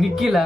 निकीला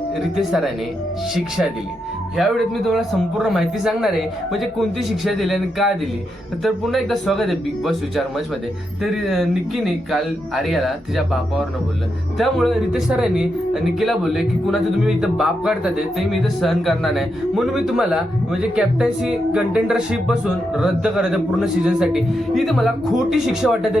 रितेश सराने शिक्षा दिली. ह्या वेळेत मी तुम्हाला संपूर्ण माहिती सांगणार आहे. म्हणजे कोणती शिक्षा दिली आणि का दिली. तर पुन्हा एकदा स्वागत आहे बिग बॉस विचार मंच मध्ये तर निक्कीने काल आर्याला तिच्या बापावरनं बोललं. त्यामुळे रितेश सरांनी निकीला बोलले की कुणाचं तुम्ही इथं बाप काढतात ते मी इथं सहन करणार नाही. म्हणून मी तुम्हाला म्हणजे कॅप्टन्सी कंटेंडरशिपपासून रद्द करायचं पूर्ण सीझनसाठी इथे मला खोटी शिक्षा वाटत आहे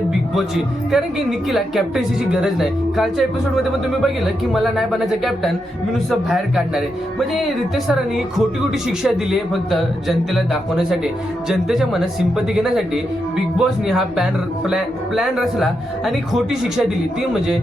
बिग बॉसची कारण की निकीला कॅप्टन्सीची गरज नाही. कालच्या एपिसोडमध्ये पण तुम्ही बघितलं की मला नाही बनायचं कॅप्टन मी नुसतं बाहेर काढणार आहे. म्हणजे रितेश सरांनी खोटी खोटी शिक्षा दिली आहे फक्त जनतेला दाखवण्यासाठी. जनतेच्या मनात सिंपती घेण्यासाठी बिग बॉसनी हा प्लॅन प्लॅन प्लॅन रचला आणि खोटी शिक्षा दिली. ती म्हणजे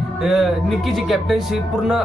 निक्कीची कॅप्टनशिप पूर्ण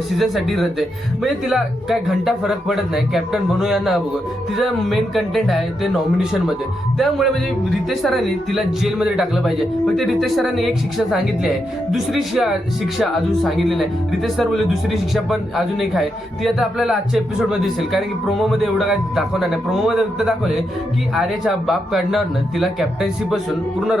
सीझनसाठी रद्द आहे. म्हणजे तिला काय घंटा फरक पडत नाही. कॅप्टन बनूया ना बघून तिचा मेन कंटेंट आहे ते नॉमिनेशनमध्ये. त्यामुळे म्हणजे रितेश सरांनी तिला जेलमध्ये टाकलं पाहिजे. मग ते रितेश सरांनी एक शिक्षा सांगितली आहे. दुसरी शिक्षा अजून सांगितली नाही. रितेश सर बोलले दुसरी शिक्षा पण अजून एक आहे. ती आता आपल्याला आजच्या एपिसोडमध्ये दिसेल. कारण की प्रोमो मध्ये एवढं काय दाखवणार नाही. प्रोमोमध्ये फक्त दाखवले की आर्याच्या बाप काढण्यावरनं तिला कॅप्टन्सी पासून पूर्ण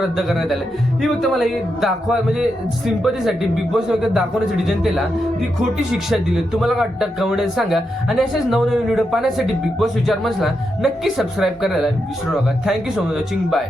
रद्द करण्यात आलं ही फक्त मला ही दाखवा म्हणजे सिंपतीसाठी बिग बॉस वगैरे दाखवण्यासाठी जनतेला ती खोटी शिक्षा दिली. तुम्हाला काय वाटतं? कमेंट सांगा. आणि असेच नवनवीन व्हिडिओ पाहण्यासाठी बिग बॉस विचार मसला नक्की सबस्क्राईब करायला विसरू नका. Thank you so much watching bye